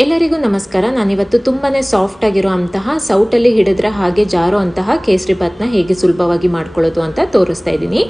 ಎಲ್ಲರಿಗೂ ನಮಸ್ಕಾರ. ನಾನಿವತ್ತು ತುಂಬಾನೇ ಸಾಫ್ಟ್ ಆಗಿರೋ ಅಂತಹ, ಸೌಟಲ್ಲಿ ಹಿಡಿದ್ರೆ ಹಾಗೆ ಜಾರೋ ಅಂತಹ ಕೇಸರಿ ಭಾತ್ನ ಹೇಗೆ ಸುಲಭವಾಗಿ ಮಾಡ್ಕೊಳ್ಳೋದು ಅಂತ ತೋರಿಸ್ತಾ ಇದ್ದೀನಿ.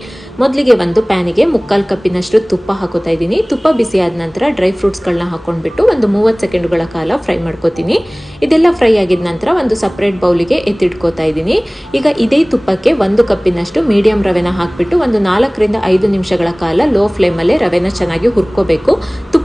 ಮೊದಲಿಗೆ ಒಂದು ಪ್ಯಾನಿಗೆ ಮುಕ್ಕಾಲು ಕಪ್ಪಿನಷ್ಟು ತುಪ್ಪ ಹಾಕೋತಾ ಇದ್ದೀನಿ. ತುಪ್ಪ ಬಿಸಿ ಆದ ನಂತರ ಡ್ರೈ ಫ್ರೂಟ್ಸ್ಗಳನ್ನ ಹಾಕೊಂಡ್ಬಿಟ್ಟು ಒಂದು ಮೂವತ್ತು ಸೆಕೆಂಡ್ಗಳ ಕಾಲ ಫ್ರೈ ಮಾಡ್ಕೋತೀನಿ. ಇದೆಲ್ಲ ಫ್ರೈ ಆಗಿದ ನಂತರ ಒಂದು ಸಪ್ರೇಟ್ ಬೌಲಿಗೆ ಎತ್ತಿಟ್ಕೋತಾ ಇದ್ದೀನಿ. ಈಗ ಇದೇ ತುಪ್ಪಕ್ಕೆ ಒಂದು ಕಪ್ಪಿನಷ್ಟು ಮೀಡಿಯಂ ರವೆನ ಹಾಕಿಬಿಟ್ಟು ಒಂದು ನಾಲ್ಕರಿಂದ ಐದು ನಿಮಿಷಗಳ ಕಾಲ ಲೋ ಫ್ಲೇಮಲ್ಲೇ ರವೆನ ಚೆನ್ನಾಗಿ ಹುರ್ಕೋಬೇಕು.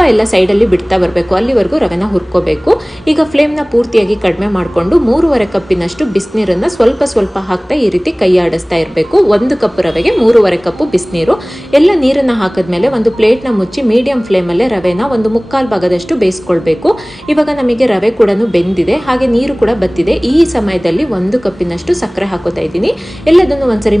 ತುಪ್ಪ ಎಲ್ಲ ಸೈಡಲ್ಲಿ ಬಿಡ್ತಾ ಬರಬೇಕು. ಅಲ್ಲಿವರೆಗೂ ರವೆನ ಹುರ್ಕೋಬೇಕು. ಈಗ ಫ್ಲೇಮ್ನ ಪೂರ್ತಿಯಾಗಿ ಕಡಿಮೆ ಮಾಡಿಕೊಂಡು ಮೂರುವರೆ ಕಪ್ಪಿನಷ್ಟು ಬಿಸಿನೀರನ್ನು ಸ್ವಲ್ಪ ಸ್ವಲ್ಪ ಹಾಕ್ತಾ ಈ ರೀತಿ ಕೈ ಆಡಿಸ್ತಾ ಇರಬೇಕು. ಒಂದು ಕಪ್ ರವೆಗೆ ಮೂರುವರೆ ಕಪ್ಪು ಬಿಸಿನೀರು. ಎಲ್ಲ ನೀರನ್ನು ಹಾಕಿದ್ಮೇಲೆ ಒಂದು ಪ್ಲೇಟ್ನ ಮುಚ್ಚಿ ಮೀಡಿಯಂ ಫ್ಲೇಮಲ್ಲೇ ರವೆನ ಒಂದು ಮುಕ್ಕಾಲು ಭಾಗದಷ್ಟು ಬೇಯಿಸ್ಕೊಳ್ಬೇಕು. ಇವಾಗ ನಮಗೆ ರವೆ ಕೂಡ ಬೆಂದಿದೆ. ಹಾಗೆ ನೀರು ಕೂಡ ಬತ್ತಿದೆ. ಈ ಸಮಯದಲ್ಲಿ ಒಂದು ಕಪ್ಪಿನಷ್ಟು ಸಕ್ಕರೆ ಹಾಕೋತಾ ಇದ್ದೀನಿ. ಎಲ್ಲದನ್ನು ಒಂದ್ಸರಿ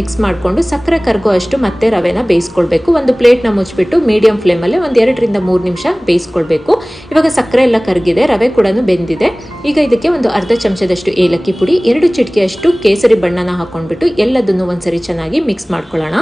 ಮಿಕ್ಸ್ ಮಾಡಿಕೊಂಡು ಸಕ್ಕರೆ ಕರ್ಗೋ ಅಷ್ಟು ಮತ್ತೆ ರವೆನ ಬೇಯಿಸ್ಕೊಳ್ಬೇಕು. ಒಂದು ಪ್ಲೇಟ್ನ ಮುಚ್ಚಿಬಿಟ್ಟು ಮೀಡಿಯಂ ಫ್ಲೇಮಲ್ಲಿ ಒಂದು ಎರಡರಿಂದ ಮೂರು ನಿಮಿಷ ಬೇಯಿಸ್ಕೊಳ್ಬೇಕು. ಇವಾಗ ಸಕ್ಕರೆ ಎಲ್ಲ ಕರಗಿದೆ, ರವೆ ಕೂಡ ಬೆಂದಿದೆ. ಈಗ ಇದಕ್ಕೆ ಒಂದು ಅರ್ಧ ಚಮಚದಷ್ಟು ಏಲಕ್ಕಿ ಪುಡಿ, ಎರಡು ಚಿಟಿಕೆಯಷ್ಟು ಕೇಸರಿ ಬಣ್ಣನ ಹಾಕೊಂಡ್ಬಿಟ್ಟು ಎಲ್ಲದನ್ನು ಒಂದ್ಸರಿ ಚೆನ್ನಾಗಿ ಮಿಕ್ಸ್ ಮಾಡ್ಕೊಳ್ಳೋಣ.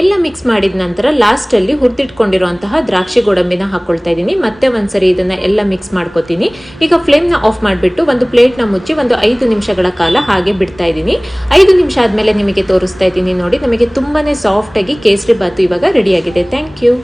ಎಲ್ಲ ಮಿಕ್ಸ್ ಮಾಡಿದ ನಂತರ ಲಾಸ್ಟಲ್ಲಿ ಹುರಿದಿಟ್ಕೊಂಡಿರುವಂತಹ ದ್ರಾಕ್ಷಿ ಗೋಡಂಬಿನ ಹಾಕೊಳ್ತಾ ಇದ್ದೀನಿ. ಮತ್ತೆ ಒಂದ್ಸರಿ ಇದನ್ನ ಎಲ್ಲ ಮಿಕ್ಸ್ ಮಾಡ್ಕೋತೀನಿ. ಈಗ ಫ್ಲೇಮ್ನ ಆಫ್ ಮಾಡಿಬಿಟ್ಟು ಒಂದು ಪ್ಲೇಟ್ನ ಮುಚ್ಚಿ ಒಂದು ಐದು ನಿಮಿಷಗಳ ಕಾಲ ಹಾಗೆ ಬಿಡ್ತಾ ಇದ್ದೀನಿ. ಐದು ನಿಮಿಷ ಆದಮೇಲೆ ನಿಮಗೆ ತೋರಿಸ್ತಾ ಇದ್ದೀನಿ ನೋಡಿ. ನಮಗೆ ತುಂಬಾನೇ ಸಾಫ್ಟ್ ಆಗಿ ಕೇಸರಿ ಬಾತು ಇವಾಗ ರೆಡಿಯಾಗಿದೆ ಥ್ಯಾಂಕ್ ಯು